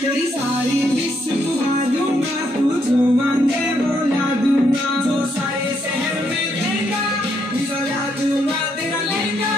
तेरी सारी मिस घुमा दूँगा तू जो मांगे, बोला दूँगा। जो सारे शहर में देगा दूँगा तेरा लेगा।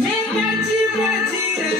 मैं प्राची प्राची रे।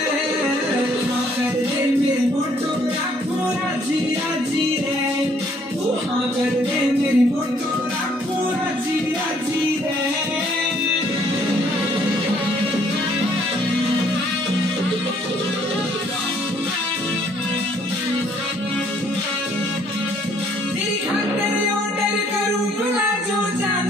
कर दे मेरी फ़ोटो रखो राज़ी राज़ी रे। तू हाँ कर दे मेरी फ़ोटो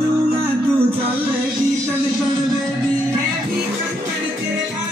दूँगा तू चलेगी तन तन बेबी हैवी कंगन तेरे ला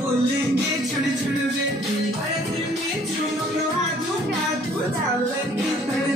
बोलेंगे क्षण क्षण बेबी अरे जिम्मी चू मंगवा दूँगा तू चलेगी तन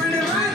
बनवा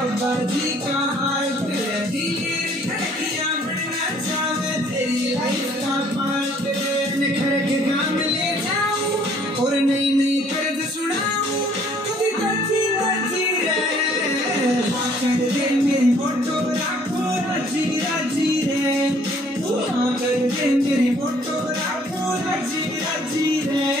रे